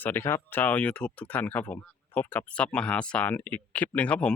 สวัสดีครับชาว YouTube ทุกท่านครับผม พบกับซับมหาศาลอีกคลิปหนึ่งครับผม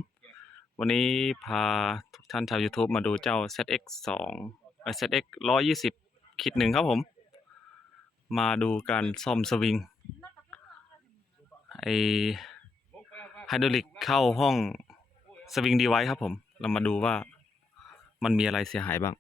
วันนี้พาทุกท่านชาว YouTube มาดูเจ้า ZX 2เอ่อ ZX 120คิดหนึ่งครับผม มาดูการซ่อมสวิงไอไฮดรอลิกเข้าห้องสวิงดีไว้ครับผม เรามาดูว่ามันมีอะไรเสียหายบ้าง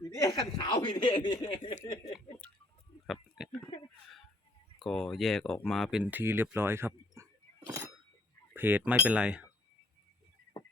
อีนี่ขันขาวอีนี่นี่ครับเนี่ย ก็แยกออกมาเป็นที่เรียบร้อยครับ เพจไม่เป็นไร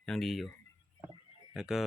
ยังดีอยู่ แล้วก็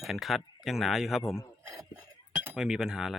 แผ่นคัดยังหนาอยู่ครับผม ไม่มีปัญหาอะไร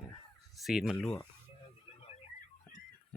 เนี่ยซีนมันรั่ว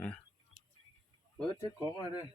นะเปิดเช็คของอะไรเลย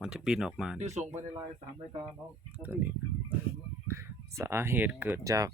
มันจะปิ้นออกมาที่เนี่ยส่งไปในไลน์สามรายการน้องตัวนี้ สาเหตุเกิดจาก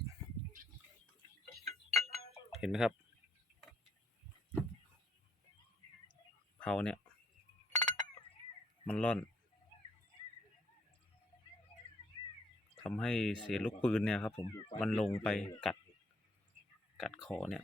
เห็นไหมครับ เผาเนี่ย มันร่อนทำให้เสียลูกปืนเนี่ยครับผม มันลงไปกัด กัดคอเนี่ย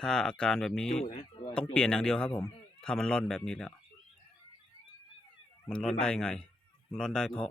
ถ้าอาการแบบนี้ต้องเปลี่ยนอย่างเดียวครับผม ถ้ามันร่อนแบบนี้แล้ว มันร่อนได้ไง มันร่อนได้เพราะ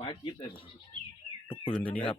ลูกปืนตัวนี้ครับ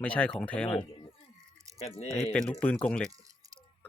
ไม่ใช่ของแท้มัน อันนี้เป็นลูกปืนกรงเหล็ก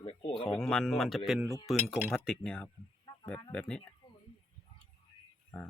แมคโครของมันมันจะเป็นลูกปืนกรงพลาสติกเนี่ยครับ แบบแบบนี้ อ่า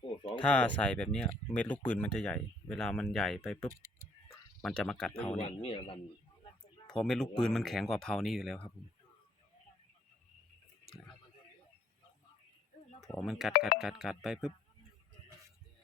โอ้สองถ้าใส่แบบเนี้ยเม็ดลูกปืนมันจะใหญ่ เวลามันใหญ่ไปปุ๊บมันจะมากัดเผาเผาเนี่เนี่ยยมีวันเพราะเม็ดลูกปืนมันแข็งกว่าเผานี้อยู่แล้วครับผมพอมันกัดกัดกัดกัดไปปุ๊บ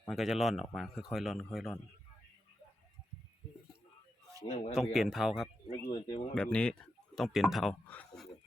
มันก็จะร่อนออกมา ค่อยๆร่อนค่อยๆร่อน ต้องเปลี่ยนเผาครับ แบบนี้ต้องเปลี่ยนเผา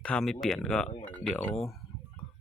ถ้าไม่เปลี่ยนก็เดี๋ยว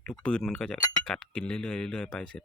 ลูกปืนมันก็จะกัดกินเรื่อยๆเรื่อยๆไปเสร็จ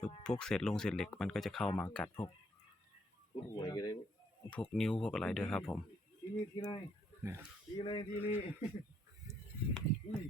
ปุ๊บพวกเศษลงเศษเหล็กมันก็จะเข้ามากัดพวกพูดหวยกันเลยพวกนิ้วพวกอะไรด้วยครับผมที่นี่ที่ไหนเนี่ยที่ไหนที่นี่อุ้ย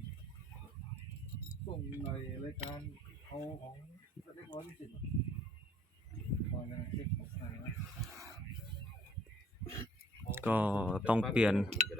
ส่งในรายการเอาของเล็กร้อยยี่สิบตอนนั้นเช็คของอะไรนะ ก็ต้องเปลี่ยน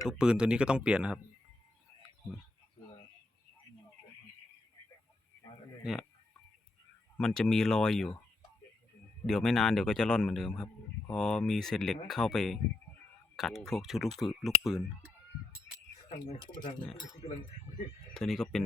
ลูกปืนตัวนี้ก็ต้องเปลี่ยนนะครับ เนี่ย มันจะมีรอยอยู่ เดี๋ยวไม่นานเดี๋ยวก็จะร่อนเหมือนเดิมครับ พอมีเศษเหล็กเข้าไปกัดพวกชุดลูกปืนลูกปืนเข้าไปทางไหนกำลังตัวนี้ก็เป็น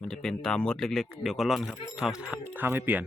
มันจะเป็นตามมดเล็ก ๆ เดี๋ยวก็ร่อนครับ ถ้าถ้าถ้าไม่เปลี่ยน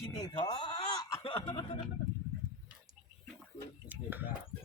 กินเองเถอะ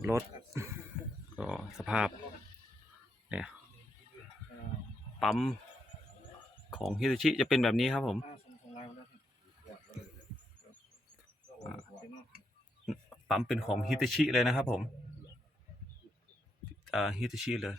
รถก็สภาพเนี่ยปั๊มของฮิตาชิจะเป็นแบบนี้ครับผมปั๊มเป็นของฮิตาชิเลยนะครับผมอ่าฮิตาชิเลย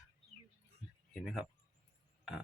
เห็นไหมครับอ่า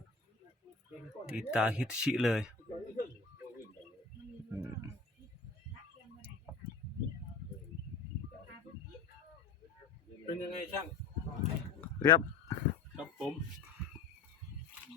ดีตาฮิตาชิเลย เป็นยังไงช่างเรียบครับผม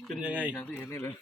เป็นยังไงอย่างที่เห็นนี่เลย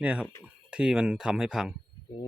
เนี่ยครับ ที่มันทำให้พังโอ้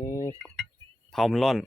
เผามันร่อน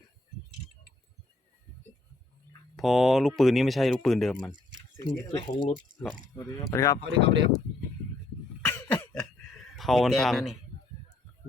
พอลูกปืนนี้ไม่ใช่ลูกปืนเดิมมันเจ้าของรถสวัสดีครับสวัสดีครับเอาดิครับเดี๋ยวเผามันพังแตกแล้วนี่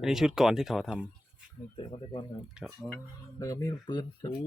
อันนี้ชุดก่อนที่เขาทำเตะเขาตะกอนครับครับ อ๋อแล้วก็มีลูกปืน โอ้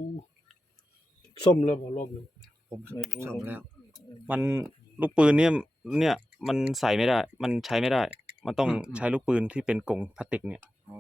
ส้มแล้วพอรอบหนึง ผมไม่รู้ส่งแล้ว มันลูกปืนเนี่ยเนี่ยมันใส่ไม่ได้ มันใช้ไม่ได้ มันต้องใช้ลูกปืนที่เป็นกรงพลาสติกเนี่ยอ๋อ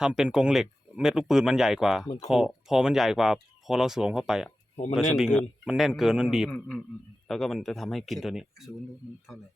ทำเป็นกรงเหล็กเม็ดลูกปืนมันใหญ่กว่าพอพอมันใหญ่กว่า พอเราสวมเข้าไปอะโอ้มันโดยแน่สนวิงเกิอะนมันแน่นเกินมันบีบอืมอืมอืมแล้วก็มันจะทำให้กินตัวนี้ ศูนย์ดูมันเท่าไหร่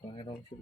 ขอให้ลองชิม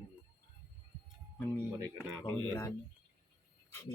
มันมีบ่ได้ขนาดของนี้อยู่ร้านนี้ใน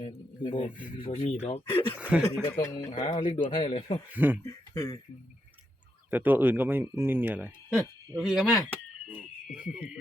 บ่บ่มีดอกนี่ก็ต้องหาลิกด่วนให้เลย แต่ตัวอื่นก็ไม่ไม่มีอะไรดูพี่กันมา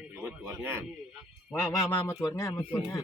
หรือว่าตรวจงานว่ามามามาตรวจงานมาตรวจงาน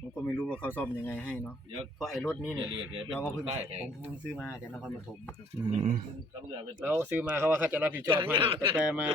ผมก็ไม่รู้ว่าเขาซ่อมยังไงให้เนาะเดี๋ยวเพราะไอ้รถนี้เดี๋เนี่ยวยเรียกเดี๋ยวเป็นเราก็เพิ่งใต้ผมเพิ่งซื้อมาจากนครปฐมอืมตำรวจเป็นแล้วซื้อมาเขาว่าเขาจะรับผิดชอบให้แต่แปลมา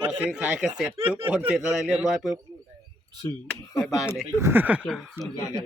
พอซื้อขายก็เสร็จปุ๊บโอนเสร็จอะไรเรียบร้อยปุ๊บ สื่อบายบายเลยจงสื่ออะไร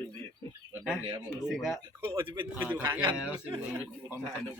มันได้แล้วมันสิครับโอ้จะเป็นเป็นอยู่ข้างกันแล้วสิความสนุก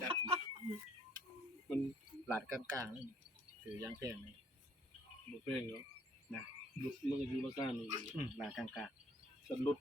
มันหลาดกลางๆนี่ถือยางแพงเลยบ่แพงเนาะนะรถมันก็อยู่ราคานี้หลาดกลางสันรถ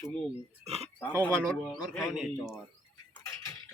ชั่วโมงๆเพราะว่ารถรถเขาเนี่ยจอด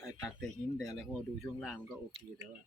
ไอ้ตักแต่หินแต่อะไรพอดูช่วงล่างมันก็โอเคแต่ว่า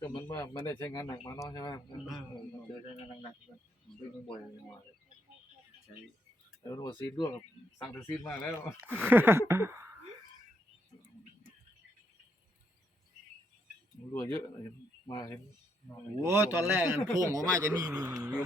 ก็มันว่าไม่ได้ใช้งานหนักมาเนาะใช่ไหมเจอใช้งานหนักๆเรื่องบ่อยมา ใช้แล้วตัวซีดด้วยกับสั่งแต่ซีดมาแล้ว รัวเยอะเห็นมาเห็นโอ้ตอนแรกมันพุ่งออกมาจะนี่นี่นี่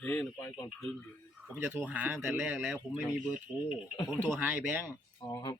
เฮ้ยไปก่อนพึ่งอยู่ผมจะโทรหาตั้งแต่แรกแล้ว ผมไม่มีเบอร์โทรผมโทรหาไอ้แบงค์อ๋อครับ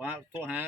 ว่าโทรหา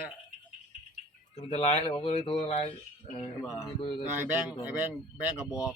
คือมันจะไลน์เลยผมก็เลยโทรไลน์เออมีเบอร์ไอ้แบงค์ไอ้แบงค์แบงค์ก็บอก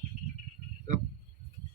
แล้ว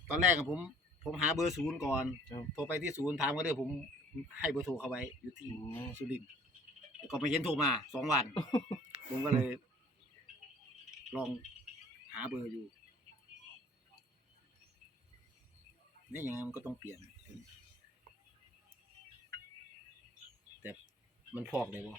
ตอนแรกอะผม ผมหาเบอร์ศูนย์ก่อนโทรไปที่ศูนย์ถามก็ได้ผมให้เบอร์โทรเขาไว้อยู่ที่สุรินทร์ก็ไปเห็นโทรมาสองวัน ผมก็เลย ลองหาเบอร์อยู่นี่ยังไงมันก็ต้องเปลี่ยน แต่มันพอกเลยวะ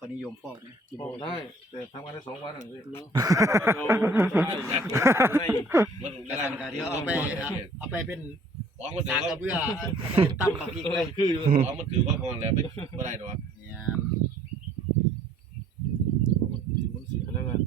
เขานิยมพอกไหมบอกได้ แต่ทำงานได้สองวันหนึ่งเลยเนาะเอาให้มันกระดานการที่เอาไปครับเอาไปเป็นของมันถืสาอกว่ากระเบื้อเอาไปตั้มบักพริกเลยคือของมันถือว่าพอแล้วไม่ไม่ได้หรอกเนี่ยมันเสียแล้วกัน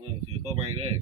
มึงถือตัวใหม่เลย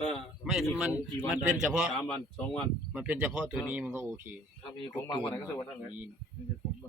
ถ้าไม่มันกี่วัมันเป็นเฉพาะสามวันสองวันมันเป็นเฉพาะตัวนี้มันก็โอเคถ้ามีของบางวันไหนก็ซื้อวันนั้นแหละมี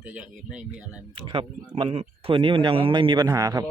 แต่อย่างอื่นไม่มีอะไรมันก็ครับ มันถ้วยนี้มันยังไม่มีปัญหาครับ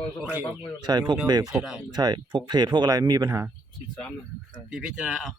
ใช่พวกเบรกพวกใช่พวกเพจพวกอะไรไม่มีปัญหา สิบสามนะพี่พิจารณาเอา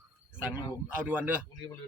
สั่งให้ผมเอาด่วนเด้อพรุ่งนี้มันเลย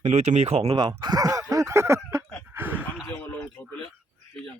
ไม่รู้จะมีของหรือเปล่า ทำเจียวมาลงถอดไปแล้วหรือยัง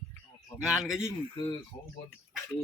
งานก็ยิ่งคือของบน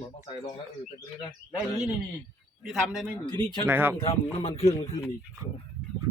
ของต้องใส่ลองแล้วเออเป็นตัวนี้นะแล้วอย่างนี้นี่นี่พี่ทำได้ไหมทีนี้ช่างไหนครับทำน้ำมันเครื่องมันขึ้นอีก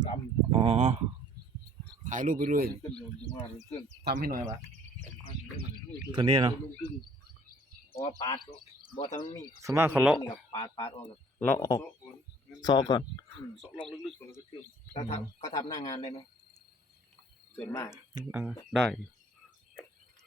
ดอ๋อ ถ่ายรูปไปด้วยขึ้นอยู่ที่ว่าขึ้นทำให้หน่อยวะำตัวนี้เนาะลงขึ้นเพราะว่าปาดบอทั้งนี้สามารถเขาเลาะนี่กับปาดปาดออกกับเลาะออกซอกก่อนซอกลองลึกๆก่อนแล้วก็เชื่อมเขาทำเขาทำหน้างานได้ไหมส่วนมากอ่าได้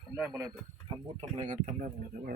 ทำได้หมดเลยทำมุดทำอะไรกันทำได้หมดเลยแต่ว่า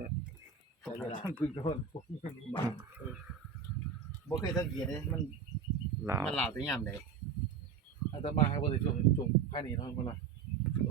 ใช้เวลาท่านพึ่งโดนบ่เคยสังเกตเลยมันลาวมันหลาวตัวย่ำเลย อาตมาให้บริสุทธิ์จงภายในเท่านั้นมาละ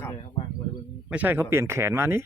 ครับ เข้ามาบริเวณไม่ใช่เขาเปลี่ยนแขนมานี่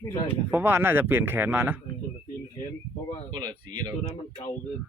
ไม่รู้เพราะว่าน่าจะเปลี่ยนแขนมานะส่วนละตีนแขนเพราะว่าคนละสีเราตัวนั้นมันเก่าเกิน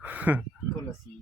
คนละสี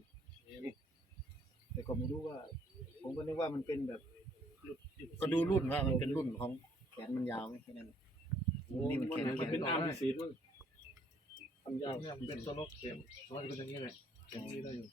แต่ก็ไม่รู้ว่า ผมก็นึกว่ามันเป็นแบบก็ดูรุ่นว่ามันเป็นรุ่นของแขนมันยาวไหมแค่นั้น นี่มันแขนมันแขนเป็นอาร์มพิเศษมั้งทำยาวเนี่ยเป็นโซโลเกมโซโลเป็นอย่างนี้แหละอย่างนี้ได้อยู่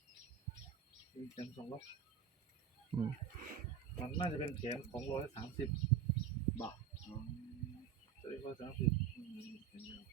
เป็นแขนสองล็อกอื มมันน่าจะเป็นแขนของร้อยสามสิบบ่จะเรียกร้อยสามสิบแขนยาว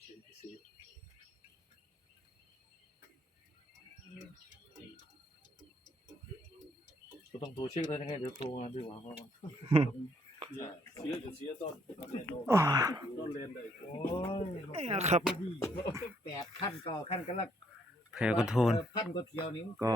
เขียนพิเศษก็ต้องโทรเช็คได้ยังไงเดี๋ยวโทรมาดีกว่าเพราะมันเสียจะเสียตอนตอนเรียนได้โอ้ยครับ แปดขั้นก็ขั้นก็ละ แพรคอนโทรลพันก็เที่ยวนิ้วก็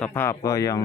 สภาพก็ยัง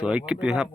สวยกิ๊บอยู่ครับ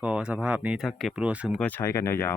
ก็สภาพนี้ถ้าเก็บรั่วซึมก็ใช้กันยาว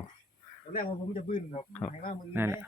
ตอนแรกว่าผมจะบึ้นแบบครับให้ว่ามึงนั่นแหละ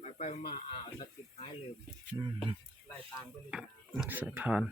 ไปไปมาอ่าวสะกิดท้ายเลยๆอืมไล่ตามไปเลยสายพาน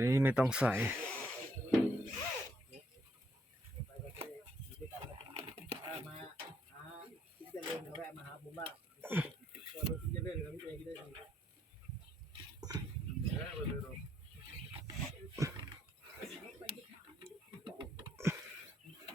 อันนี้ไม่ต้องใส่อ่ามาหาพี่เจริญเขาแวะมาหาผมบ้างก็พี่เจริญกับพี่เจริญได้ดี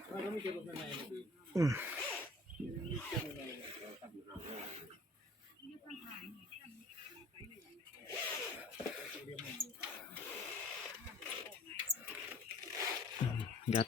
ว่าเขาไม่เจอกันใหม่เล ยยัด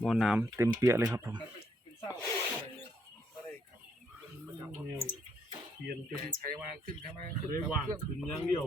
หม้อน้ำเต็มเปียะเลยครับผมเป็นเศร้าไม่ได้ขับประจำเนี่ยเปลี่ยนจนใครมาขึ้นใครมาขึ้นได้วางขึ้นอย่างเดียว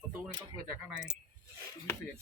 ประตูนี่ต้องเปิดจากข้างในพิเศษ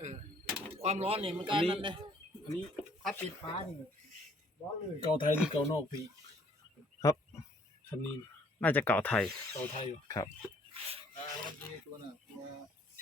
เออความร้อนนี่มันก็นั่นเลยอันนี้ถ้าปิดฟ้านี่ร้อนเลยเกาไทยหรือเกานอกพี่ ครับคันนี้ น่าจะเก่าไทย เกาไทยเหรอครับอ่ามันมีตัวน่ะตัว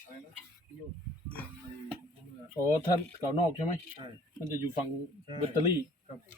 อะไรนะที่โยกโยกในพวกเนื้ออ๋อท่านเกานอกใช่ไหมใช่มันจะอยู่ฝั่งใช่แบตเตอรี่ครับตัว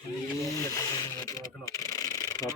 เปลี่ยนเป็นตัวขนมครับ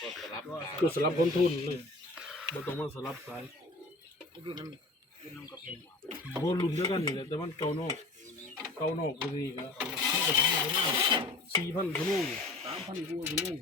ก็สลับก็สลับคนทุนเลยบ่ต้องมาสลับสายก็คือน้ำคือน้ำกระเพงโบรุ่นเดียวกันนี่แหละแต่มันเกานอกเกานอกคือนี่ก็มันก็ทำได้สี่พันชั่วโมงสามพันกว่าชั่วโมง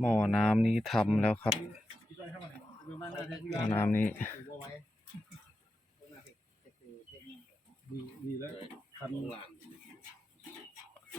หม้อน้ำนี้ทำแล้วครับคือมันน่าจะหม้อน้ำนี้ถือว่าไว้นี่นี่และคันของหลาน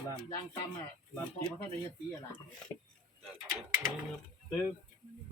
ลานยางซ้ำอะลำพองเขาถ้าได้เฮ็ดสีอะไรนั่นนี่ครับแต่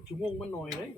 ชั่วโมงมันหน่อยเลย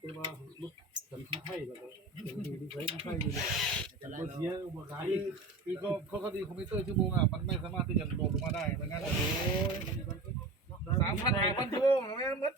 แต่ว่าลูกสันที่ไทยแล้วก็อยู่ที่ไทยที่ไทยอยู่เนี่ย แต่บ่เสียบ่ขายคือคือก็ปกติคอมพิวเตอร์ชั่วโมงอะ มันไม่สามารถที่จะโดดลงมาได้ไม่งั้นโอ้ยสามพันห้าพันชั่วโมงไม่งั้นมัด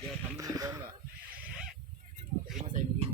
เดี๋ยวทำนี่ร้องละแต่ที่มาใส่มือ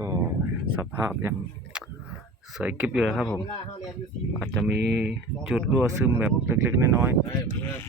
ก็สภาพยัง สวยกิ๊บอยู่เลยครับผมเวลาเขาเรียนอยู่สี่อาจจะมีจุดรั่วซึมแบบเล็กๆน้อยได้เพื่อน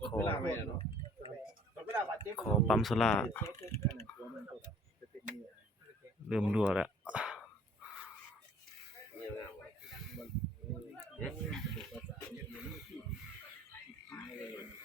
กดเวลาไม่เนาะๆขอปั๊มโซล่าร์เริ่มรั่วแล้วเนี่ยนะ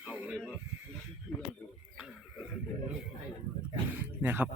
เอาเลยเพื่อ เนี่ยครับ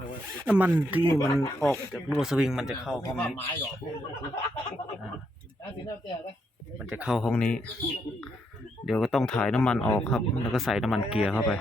น้ำมันที่มันออกจากรัวสวิงมันจะเข้าห้องนี้มันจะเข้าห้องนี้ เดี๋ยวก็ต้องถ่ายน้ำมันออกครับ แล้วก็ใส่น้ำมันเกียร์เข้าไป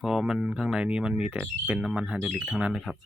พอมันข้างในนี้มันมีแต่เป็นน้ำมันไฮดรอลิกทั้งนั้นเลยครับ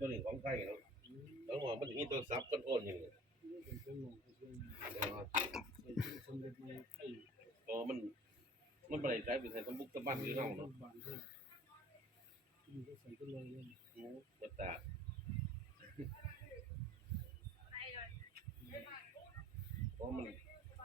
ตัวหนึ่งของใกล้เนาะต้องมองมันมีตัวซับคนโอนอยู่พอมันมันไปใช้เป็นใช้สมบุกสะบันหรือเนาเนาะกระตาเพราะมัน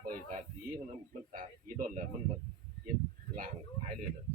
บริษัทสีมันมันตาสีดนแล้วมันมันเย็บหลางหายเลยเนาะ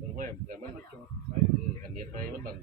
มันห้อยแต่มันเออกันเย็บไหมมันต้อง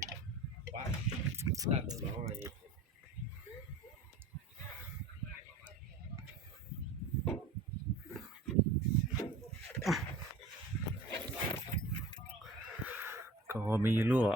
ก็มีรั่ว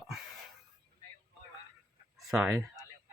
สาย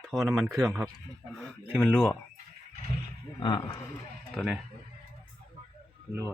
ท่อน้ำมันเครื่องครับ ที่มันรั่ว อ่า ตัวนี้รั่ว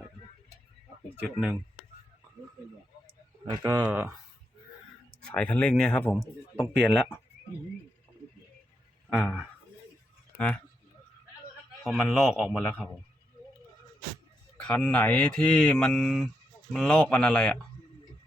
จุดหนึ่ง แล้วก็ สายคันเร่งเนี่ยครับ ผมต้องเปลี่ยนแล้ว อ่าฮะพราะมันลอกออกหมดแล้วครับผมคันไหนที่มันมันลอกมันอะไรอะ่ะ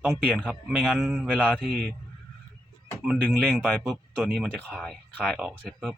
ต้องเปลี่ยนครับ ไม่งั้นเวลาที่มันดึงเร่งไปปุ๊บตัวนี้มันจะคลายคลายออกเสร็จปุ๊บ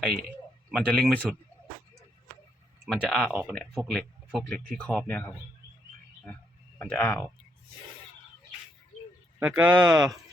ไอมันจะเร่งไม่สุด มันจะอ้าออกเนี่ย พวกเหล็ก พวกเหล็กที่ครอบเนี่ยครับนะมันจะอ้าออก แล้วก็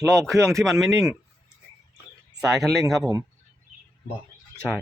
รอบเครื่องที่มันไม่นิ่ง สายคันเร่งครับผมบอกใช่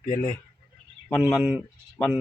เปลี่ยนเลย มันมันมัน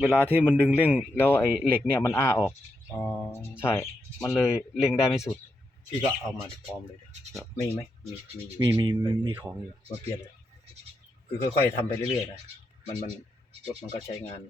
เวลาที่มันดึงเร่ง แล้วไอ้เหล็กเนี่ยมันอ้าออก อ๋อใช่ มันเลยเร่งได้ไม่สุด พี่ก็เอามาพร้อมเลยครับ มีไหมมีมีมีมีมีมีของอยู่มาเปลี่ยนเลย คือค่อย ๆทำไปเรื่อยๆนะมันมันรถมันก็ใช้งาน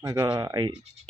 ไม่ก็ไอ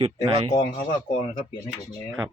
จุดแต่ไหน ว่ากองเขาว่ากองเขาเปลี่ยนให้ผมแล้วครับ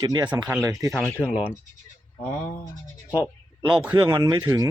จุดเนี้ยสำคัญเลยที่ทำให้เครื่องร้อน อ๋อเพราะรอบเครื่องมันไม่ถึง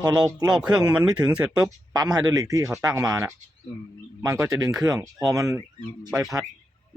พอรอบรอบเครื่องมันไม่ถึงเสร็จปุ๊บปั๊มไฮดรอลิกที่เขาตั้งมาน่ะ อืมมันก็จะดึงเครื่อง พอมันอืมใบพัด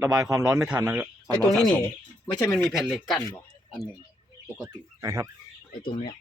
ระบายความร้อนไม่ทันมันก็ควาไอ้มตร้รอนงนี้สะสนี่ มไม่ใช่มันมีแผ่นเหล็กกั้นบอกอันหนึ่งปกติ นะครับ ไอ้ตรงเนี้ย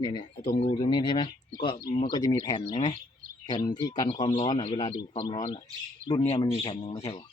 เนี่ยเนี่ยไอ้ตรงรูตรงนี้ใช่ไหมมันก็มันก็จะมีแผ่นใช่ไหมแผ่นที่กันความร้อนอะ เวลาดูดความร้อนอะ รุ่นเนี้ยมันมีแผ่นหนึ่งไม่ใช่หรอ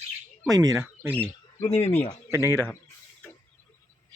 ไม่มีนะไม่มีรุ่นนี้ไม่มีเหรอเป็นอย่างนี้นะครับ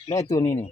แล้วไอ้ตัวนี้นี่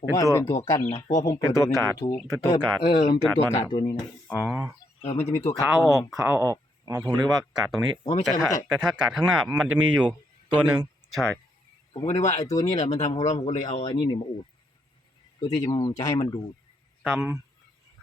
ผมว่าเป็นตัวมันเป็นตัวกั้นนะเพราะว่าผมปิดเป็นตัวดูใกาด YouTube เป็นตัวกาดเออมันเป็นตัวกาดบ้านกาดเราตัวนี้นะอ๋อเออมันจะมีตัวกาด เขาเอาออกตัวหนึ่งเขาเอาออกอ๋อผมนึกว่ากาดตรงนี้อ๋อไม่ใช่แต่ถ้าไม่ใช่ แต่ถ้ากาดข้างหน้ามันจะมีอยู่ตัวหนึ่งใช่ ผมก็นึกว่าไอ้ตัวนี้แหละมันทำความร้อนผมก็เลยเอาไอ้นี่เนี่ยมาอุดเพื่อที่จะจะให้มันดูด ตาม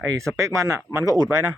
ไอ้สเปคมันอะ มันก็อุดไว้นะ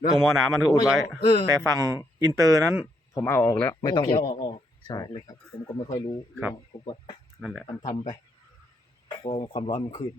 แล้วตรงมอหนามันก็อุดไว้ เออแต่ฝั่งอินเตอร์นั้น ผมเอาออกแล้ว ไม่ต้องโเคอุด เาออกออกใช่ ออกเลยครับ ผมก็ไม่ค่อยรู้ครับ ผมก็นั่นแหละ ทำทำไปเพราะความร้อนมันขึ้น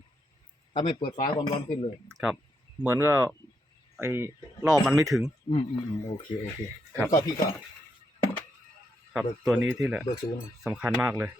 ถ้าไม่เปิดฟ้าความร้อนขึ้นเลย ครับ เหมือนก็ ไอ้รอบมันไม่ถึง อืมอืมอืมโอเคโอเคครับ แล้วก็พี่ก็ ครับตัวนี้ที่แหละเบิกศูนย์สำคัญมากเลย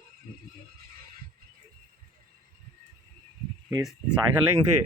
มีสายคันเร่งพี่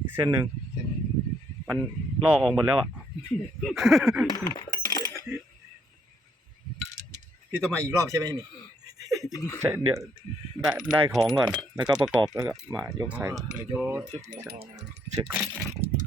อีกเส้นหนึ่งเส้นนี้มันลอกออกหมดแล้วอะ พี่ต้องมาอีกรอบใช่ไหมนี่ ใช่เดี๋ยวได้ได้ของก่อน แล้วก็ประกอบแล้วก็มายกใส่อ๋อเดี๋ยวโยนเช็ค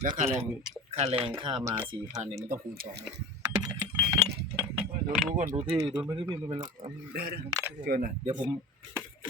แล้วค่าแรงค่าแรงค่ามาสี่พันเนี่ยมันต้องคูณสองไหมดูดูก่อนดูที่ดูไม่ได้พี่ไม่เป็นไรอันได้ได้เกินอะเดี๋ยวผม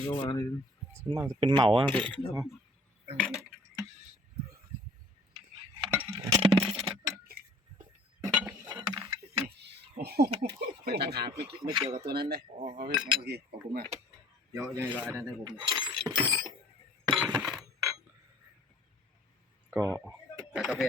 ยกอันนี้ส่วนมากจะเป็นเหมาอะพี่อ๋อไป ต่างหากไม่ไม่เกี่ยวกับตัวนั้นนะอ๋อครับพี่โอเคขอบคุณมากเดี๋ยวยังไงก็อันนั้นให้ผมก็กากาแฟ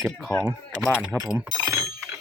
เก็บของกลับบ้านครับผม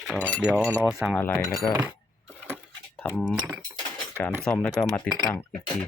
ก็เดี๋ยวรอสั่งอะไรแล้วก็ทำการซ่อมแล้วก็มาติดตั้งอีกที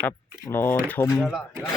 ครับรอชม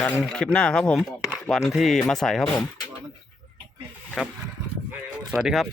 กันคลิปหน้าครับผม วันที่มาใส่ครับผม ครับ สวัสดีครับ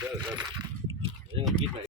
ยังคิดไป